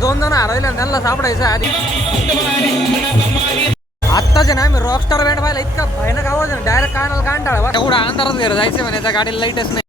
दोन जण हरवले त्यांना सापडायचं आधी. आत्ताचे ना आम्ही रॉकस्टार बँड पाहिला इतका भयानक आवाज आहे. डायरेक्ट कानाला कांटाळा. एवढा अंधारात घर जायचं म्हणे त्या गाडीला लाईटच नाही.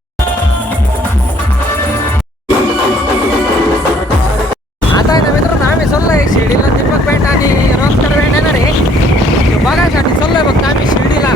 आता आहे ना मित्रांनो आम्ही चाललोय शिर्डीला. दीपक बँड आणि रॉकस्टार बँड येणार आहे बघायसाठी चाललोय फक्त आम्ही शिर्डीला.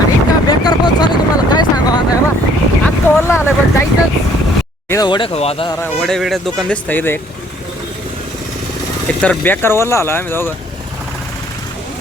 आणि इतका बेकार पोच चालू तुम्हाला काय सांगावं आता बा अख्खं ओल्ला आलंय पण जायचंच. इथं वडे खाऊ आता वडे बिडे दुकान दिसतं इथं एक तर बेकार वरला आला आम्ही दोघं.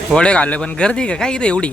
वडे खाल्ले पण गर्दी का? काय इथे एवढी?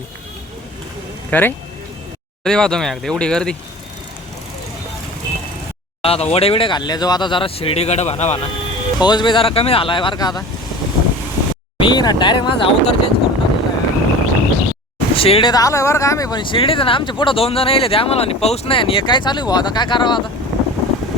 का रे? गर्दी पाहतो मी अगदी एवढी गर्दी. आता वडे विडे खाल्ले जो आता जरा शिर्डीकडे भाना भाना. पाऊस बी जरा कमी झाला आहे बरं का आता. मी ना डायरेक्ट माझा अवतार चेंज करून टाकला शिर्डीत आलोय बरं का आम्ही पण शिर्डीत ना आमच्या पुढं दोन जण येले ते आम्हाला आणि पाऊस नाही आणि हे काय चालू आहे भाऊ? आता काय करावं आता?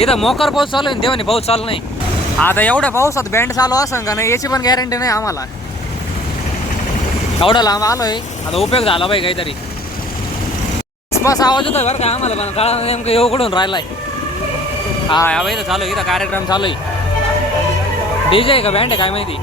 इथं मोकर पाऊस चालू आहे देवानी पाऊस चालू नाही. आता एवढ्या पावसात बँड चालू असं का नाही याची पण गॅरंटी नाही आम्हाला. एवढा लांब आलोय आता उपयोग झाला पाहिजे काहीतरी. बस आवाज होतोय बरं का आम्हाला पण काळा नेमकं येऊ राहिलाय. हा या बाई चालू आहे इथं कार्यक्रम चालू आहे. डीजे आहे का बँड आहे काय माहिती?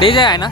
डीजे आहे ना?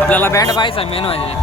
आपल्याला बँड पाहायचा मेन म्हणजे.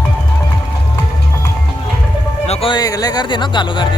नको एक लय गर्दी नको घालू गर्दी.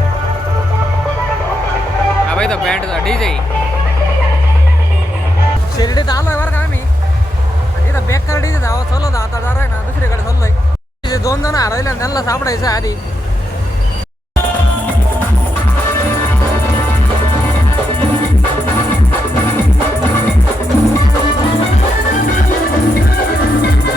हा बाई तर डी डीजे शिर्डीत आलोय बरं का मी आणि इथं बेकार डीजे धावा चालू आता जरा आहे ना दुसरीकडे चाललोय. जे दोन जण हरवले त्यांना सापडायचं आहे आधी.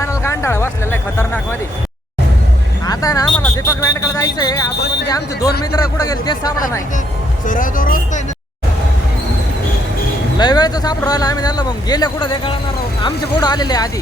कानाला कांटाळा बसलेला आहे खतरनाकमध्ये आता आहे ना आम्हाला दीपक बँडकडे जायचं आहे आपण म्हणजे आमचे दोन मित्र कुठे गेले तेच सापडा नाही. लय वेळचं सापड राहिला आम्ही त्यांना मग गेले कुठं ते कळणार आमचे पुढं आलेले आधी.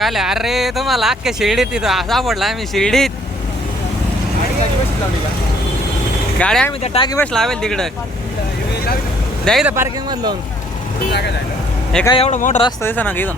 काय अरे तुम्हाला अख्ख्या शिर्डीत तिथं सापडला आम्ही शिर्डीत. गाडी आम्ही त्या टाकी बस लावेल तिकडं. द्यायचं पार्किंगमध्ये लावून हे काय एवढं मोठं रस्ता दिसा ना इथून?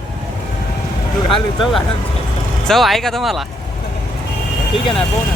तू घालू चव घाल. चव आहे का तुम्हाला? ठीक आहे ना पाहू ना.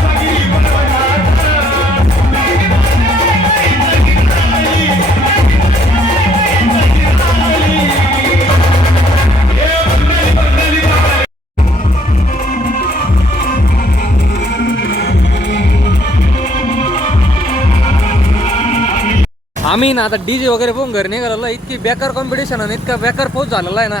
आम्ही ना आता डीजे वगैरे बघून घरी निघालेलो. इतकी बेकार कॉम्पिटिशन आणि इतका बेकार पोच झालेला आहे ना.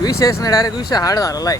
विषयच नाही डायरेक्ट विषय हार्ड झालेला आहे.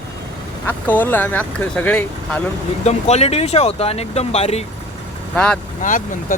अख्खं बोललो आम्ही अख्खं सगळे हालून एकदम क्वालिटी विषय होता आणि एकदम बारीक नाद. नाद म्हणतात.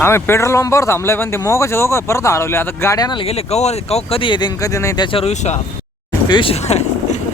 आम्ही पेट्रोल पंपावर थांबलोय पण ते मोगाचे दोघं परत हरवले. आता गाडी आणायला गेले कवर कव कधी येते कधी नाही त्याच्यावर विश्वास. विश्वास.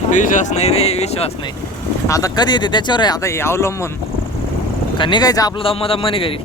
विश्वास नाही रे विश्वास नाही. आता कधी येते त्याच्यावर आहे. आता हे अवलंबून. का निघायचं आपलं दम्मा दम्माने घरी?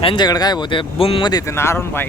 त्यांच्याकडे काय होते? बुंगमध्ये येते अरुण पाय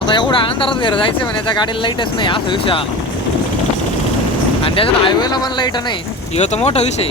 आता एवढा अंधारात घर जायचं म्हणे त्या गाडीला लाईटच नाही असा विषय आला. आणि त्याच्यात हायवेला पण लाइट नाही. ह्यो तर मोठा विषय